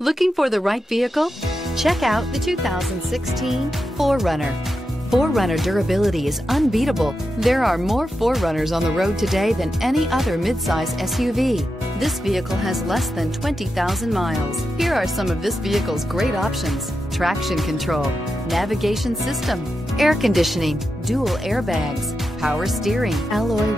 Looking for the right vehicle? Check out the 2016 4Runner. 4Runner durability is unbeatable. There are more 4Runners on the road today than any other midsize SUV. This vehicle has less than 20,000 miles. Here are some of this vehicle's great options. Traction control, navigation system, air conditioning, dual airbags, power steering, alloy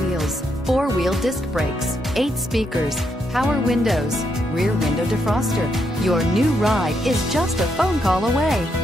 wheels, four-wheel disc brakes, eight speakers, power windows, rear window defroster. Your new ride is just a phone call away.